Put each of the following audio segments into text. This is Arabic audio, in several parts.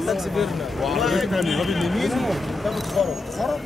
التاكسي فيرنا وعربيه تاني باب اليمين ده متخرب خرب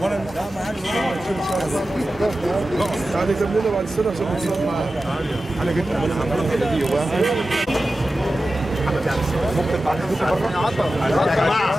وأنا لا ما عادش تعالى جاب لنا بعد السنة عشان معاه تعالى أنا جيت أنا فيديو بقى ممكن بعد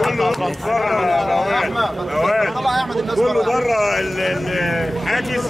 كله طلع يا احمد الناس كله بره بره ال- ال- الحاجز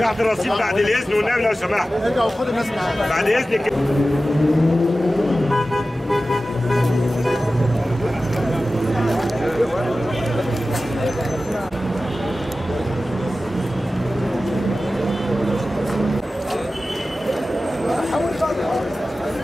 تحت الرصيف بعد الاذن والنبي لو سمحت ارجع وخد الناس معاك بعد اذنك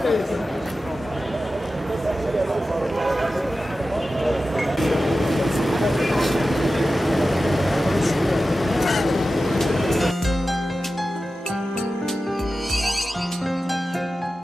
certeza.